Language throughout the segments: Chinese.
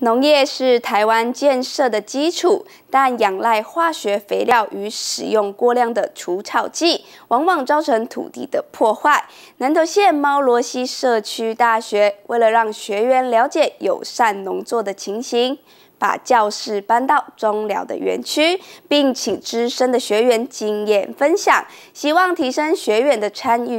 农业是台湾建设的基础，但仰赖化学肥料与使用过量的除草剂，往往造成土地的破坏。南投县猫罗溪社区大学为了让学员了解友善农作的情形，把教室搬到中寮的园区，并请资深的学员经验分享，希望提升学员的参与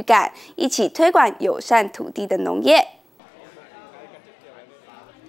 感，一起推广友善土地的农业。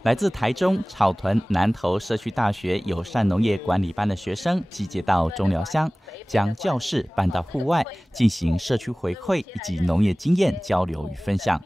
来自台中草屯南投社区大学友善农业管理班的学生集结到中寮乡，将教室搬到户外，进行社区回馈以及农业经验交流与分享。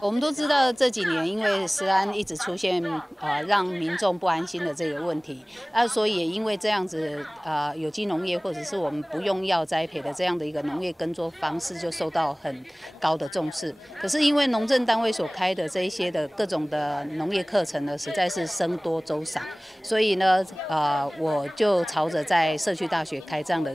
我们都知道这几年因为食安一直出现呃让民众不安心的这个问题，那所以也因为这样子呃有机农业或者是我们不用药栽培的这样的一个农业耕作方式就受到很高的重视。可是因为农政单位所开的这一些的各种的农业课程呢，实在是生多粥少，所以呢呃我就朝着在社区大学开这样的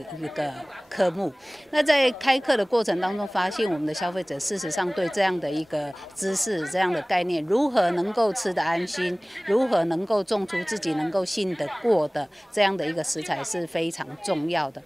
一个科目。那在开课的过程当中，发现我们的消费者事实上对这样的一个知识这样的概念，如何能够吃得安心，如何能够种出自己能够信得过的这样的一个食材是非常重要的。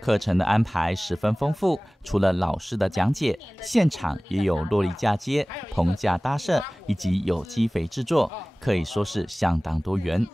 课程的安排十分丰富，除了老师的讲解，现场也有落地嫁接、棚架搭设以及有机肥制作，可以说是相当多元。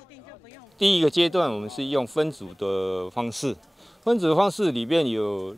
第一个阶段，我们是用分组的方式，分组的方式里面有。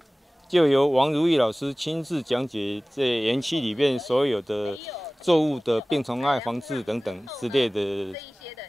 就由王如意老师亲自讲解这园区里面所有的作物的病虫害防治等等之类的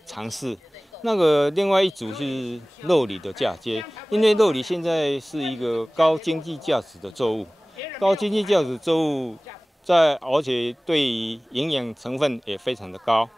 尝试。那个另外一组是肉里的嫁接，因为肉里现在是一个高经济价值的作物，高经济价值作物在而且对于营养成分也非常的高。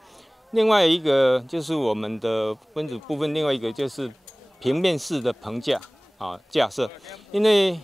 另外一个就是我们的分子部分，另外一个就是平面式的棚架啊架设，因为。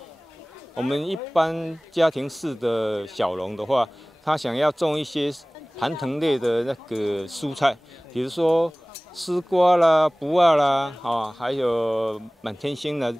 我们一般家庭式的小农的话，他想要种一些盘藤类的那个蔬菜，比如说丝瓜啦、不二啦，啊，还有满天星啦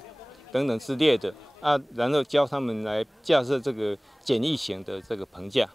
等等之类的啊，然后教他们来架设这个简易型的这个棚架。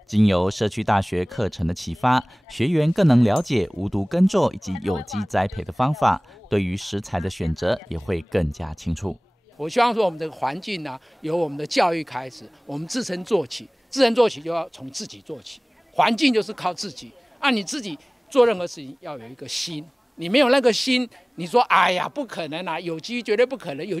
经由社区大学课程的启发，学员更能了解无毒耕作以及有机栽培的方法，对于食材的选择也会更加清楚。我希望说，我们的环境呢，由我们的教育开始，我们自身做起，自身做起就要从自己做起。环境就是靠自己，按你自己做任何事情要有一个心，你没有那个心，你说哎呀不可能啊，有机绝对不可能，有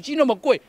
机那么贵，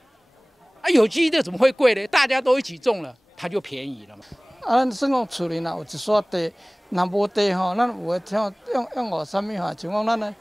啊有机的怎么会贵呢？大家都一起种了，它就便宜了嘛。啊，算讲厝里呐有一撮地，若无地吼，咱有诶像用用我啥物话，像讲咱诶。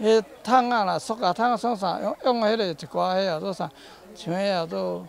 迄桶啊啦，塑胶桶啊，算啥用用迄个一寡迄个做啥，像迄个做，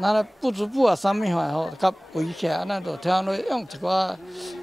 咱咧不织布啊，啥物货吼，甲围起，来，咱就听落用一寡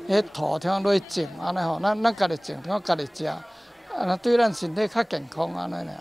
迄土听落种安尼吼，咱咱家己种，听家己食，安，那对咱身体较健康安尼俩。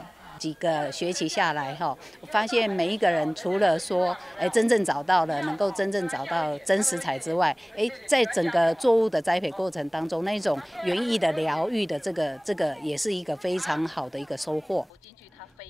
几个学期下来哈，我发现每一个人除了说，哎，真正找到了能够真正找到真食材之外，哎，在整个作物的栽培过程当中，那种园艺的疗愈的这个这个也是一个非常好的一个收获。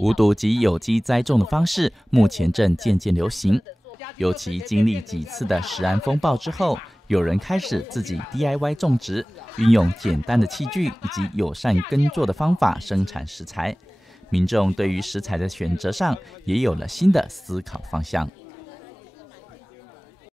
无毒及有机栽种的方式目前正渐渐流行，尤其经历几次的食安风暴之后，有人开始自己 DIY 种植，运用简单的器具以及友善耕作的方法生产食材。民众对于食材的选择上也有了新的思考方向。